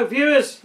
Hello viewers,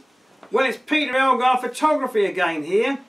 well it's Peter Elgar Photography again here.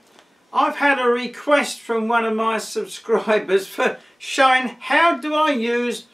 I've had a request from one of my subscribers for showing how do I use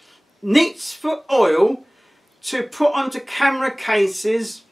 Neatsfoot oil to put onto camera cases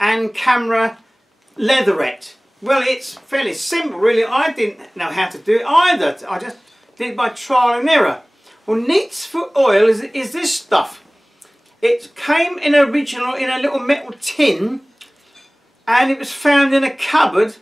and camera leatherette. Well it's fairly simple really, I didn't know how to do it either, I just did it by trial and error. Well Neatsfoot oil is, is this stuff. It came in original in a little metal tin and it was found in a cupboard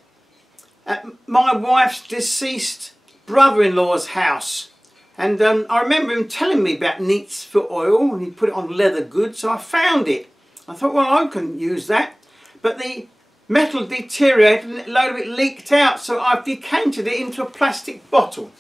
at my wife's deceased brother-in-law's house. And um, I remember him telling me about Neatsfoot oil and he put it on leather goods so I found it. I thought well I can use that but the metal deteriorated and a load of it leaked out so I've decanted it into a plastic bottle.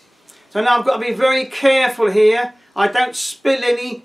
So now I've got to be very careful here I don't spill any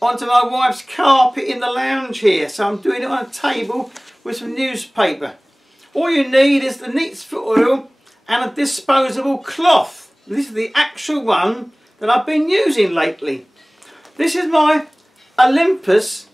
onto my wife's carpet in the lounge here. So I'm doing it on a table with some newspaper. All you need is the Neatsfoot oil and a disposable cloth. This is the actual one that I've been using lately. This is my Olympus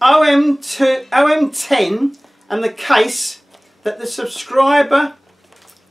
OM2, OM10 and the case that the subscriber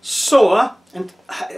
saw and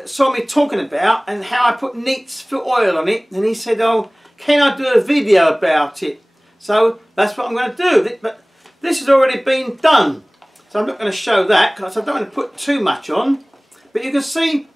saw me talking about and how I put Neatsfoot oil on it and he said oh can I do a video about it? So that's what I'm going to do. But this has already been done. So I'm not going to show that because I don't want to put too much on. But you can see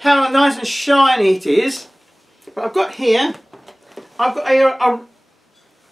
how nice and shiny it is. But I've got here, I've got a, a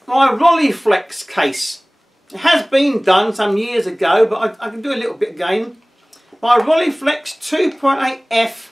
my Rolleiflex case. It has been done some years ago, but I, I can do a little bit again. My Rolleiflex 2.8F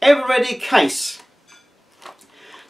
Everready case.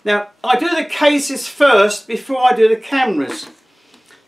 Now, I do the cases first before I do the cameras.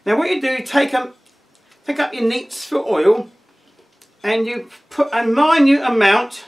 Now, what you do, you take, them, take up your Neatsfoot oil and you put a minute amount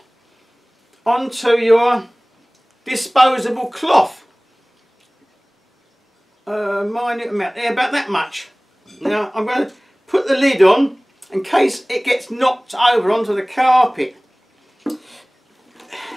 onto your disposable cloth. A minute amount, yeah, about that much. Now, I'm going to put the lid on in case it gets knocked over onto the carpet.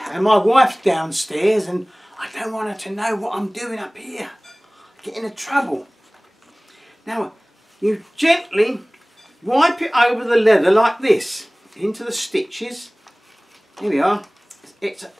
And my wife's downstairs and I don't want her to know what I'm doing up here. I get into trouble. Now, you gently wipe it over the leather like this, into the stitches. Here we are. It's a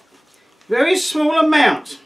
very small amount.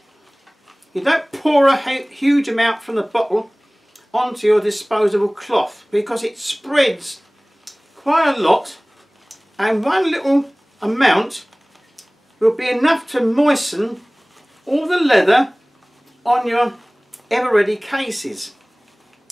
You don't pour a huge amount from the bottle onto your disposable cloth because it spreads quite a lot and one little amount will be enough to moisten all the leather on your Everready cases.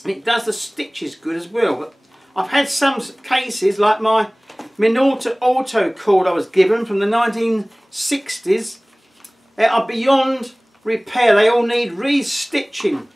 And it does the stitches good as well. But I've had some cases like my Minolta Autocord I was given from the 1960s. They are beyond repair. They all need re-stitching.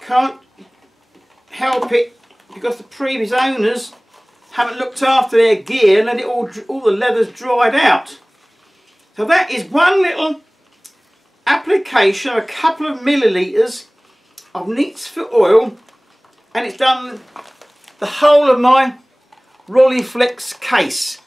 Can't help it because the previous owners haven't looked after their gear and let it all, all the leather's dried out. So that is one little application a couple of millilitres of Neatsfoot oil and it's done the whole of my Rolleiflex case.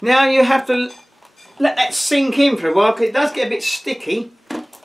Now you have to let that sink in for a while because it does get a bit sticky.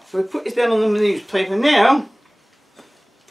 So we put this down on the newspaper now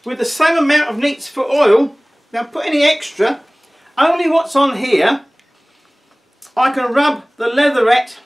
with the same amount of Neatsfoot oil. Now put any extra, only what's on here I can rub the leatherette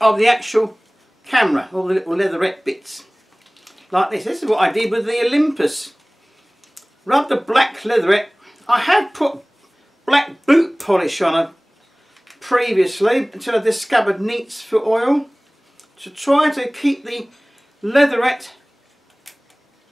of the actual camera, all the little leatherette bits. Like this. This is what I did with the Olympus. Rub the black leatherette. I had put black boot polish on it previously until I discovered Neatsfoot oil to try to keep the leatherette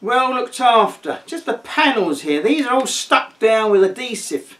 well looked after. Just the panels here, these are all stuck down with adhesive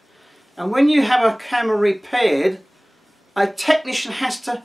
and when you have a camera repaired a technician has to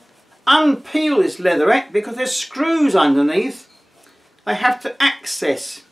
unpeel this leatherette because there's screws underneath they have to access.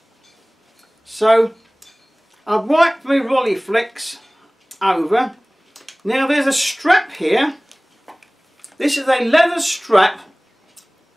So I've wiped my Rolleiflex over. Now there's a strap here. This is a leather strap.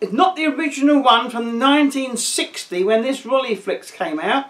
It's not the original one from 1960 when this Rolleiflex came out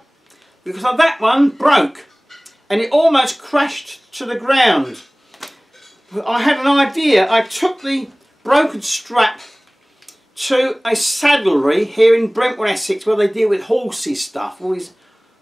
because that one broke and it almost crashed to the ground. I had an idea. I took the broken strap to a saddlery here in Brentwood, Essex, where they deal with horsey stuff, all this,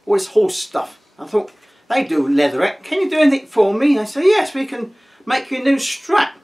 all this horse stuff. I thought, they do leatherette. Can you do anything for me? I say, yes, we can make you a new strap.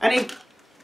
And he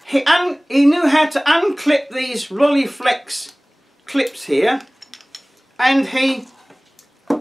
he, he knew how to unclip these Rolleiflex clips here and he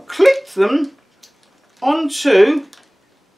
clipped them onto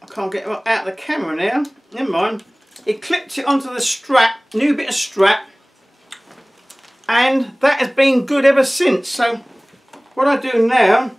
I can't get out of the camera now never mind he clipped it onto the strap new bit of strap and that has been good ever since. So what I do now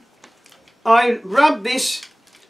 I rub this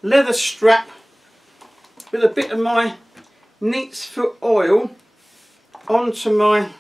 leather strap with a bit of my neat's foot oil onto my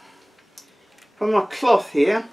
from my cloth here.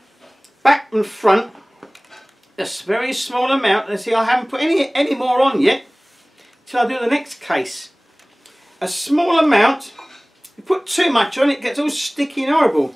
Back and front a very small amount. And see I haven't put any any more on yet till I do the next case a small amount. You put too much on it gets all sticky and horrible.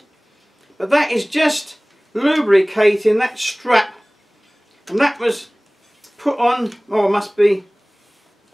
But that is just lubricating that strap. And that was put on oh must be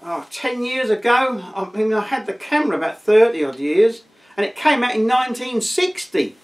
oh, 10 years ago. I mean I had the camera about 30 odd years and it came out in 1960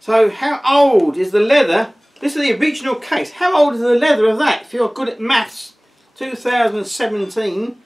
so how old is the leather? This is the original case. How old is the leather of that if you're good at maths? 2017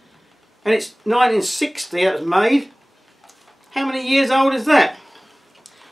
and it's 1960 that was made how many years old is that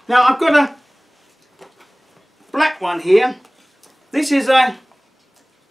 now I've got a black one here this is a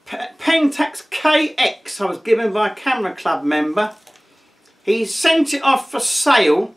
Pentax KX I was given by a camera club member he sent it off for sale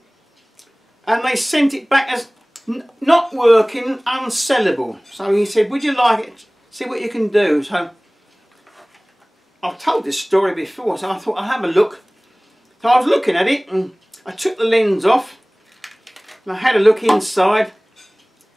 and they sent it back as not working, unsellable. So he said, would you like it? See what you can do. So I've told this story before, so I thought I'll have a look. So I was looking at it and I took the lens off and I had a look inside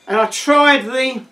and I tried the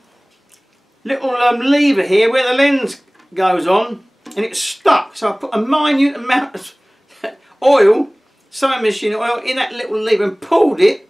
little um, lever here where the lens goes on and it stuck. So I put a minute amount of oil, sewing machine oil, in that little lever and pulled it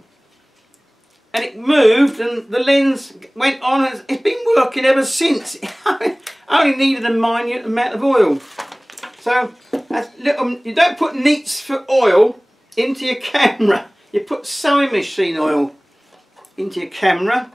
and it moved and the lens went on and it's been working ever since. I only needed a minute amount of oil. So uh, little, um, you don't put Neatsfoot oil into your camera. You put sewing machine oil into your camera.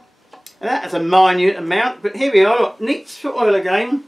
And that has a minute amount, but here we are, look, Neatsfoot oil again.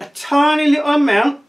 A tiny little amount.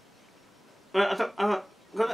Uh, I don't, I don't,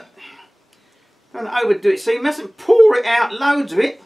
I don't overdo it, so you mustn't pour it out, loads of it.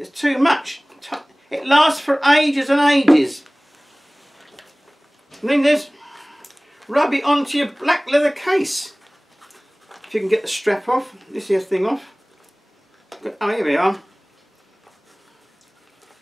It's too much. It lasts for ages and ages. And then there's rub it onto your black leather case. If you can get the strap off, this here thing off. Oh, here we are.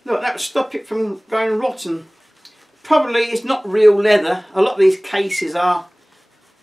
Look, that would stop it from going rotten. Probably it's not real leather. A lot of these cases are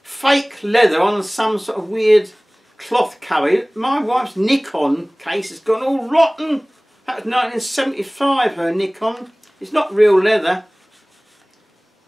fake leather on some sort of weird cloth cover. My wife's Nikon case has gone all rotten that was 1975, her Nikon. It's not real leather.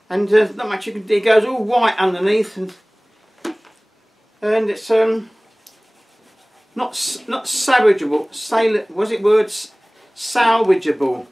And uh, not much you can do. It goes all white underneath. And, and it's um, not not salvageable. Was it words? Salvageable.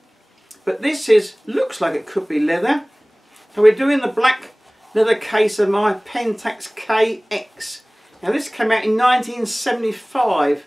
But this is, looks like it could be leather. So we're doing the black leather case of my Pentax KX. Now this came out in 1975.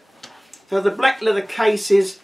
So the black leather case is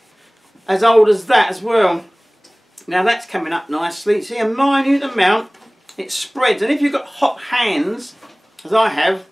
as old as that as well. Now that's coming up nicely. See a minute amount, it spreads. And if you've got hot hands, as I have,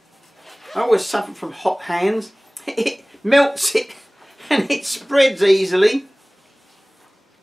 I always suffer from hot hands, it melts it and it spreads easily.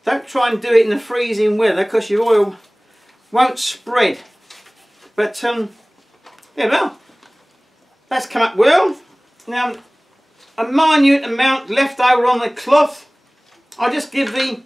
Don't try and do it in the freezing weather because your oil won't spread. But, um, yeah, well, that's come up well. Now, a minute amount left over on the cloth I just give the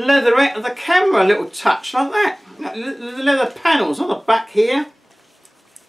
leatherette of the camera a little touch like that. The leather panels on the back here,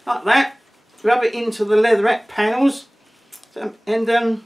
like that. Rub it into the leatherette panels, and um,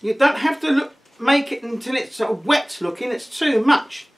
you don't have to look, make it until it's sort of wet looking. It's too much.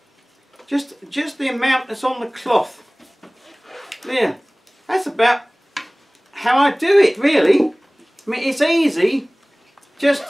Just just the amount that's on the cloth. There. That's about how I do it really. I mean it's easy. Just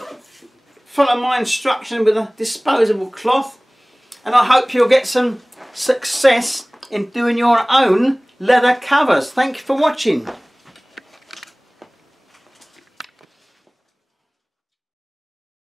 follow my instruction with a disposable cloth and I hope you'll get some success in doing your own leather covers. Thank you for watching.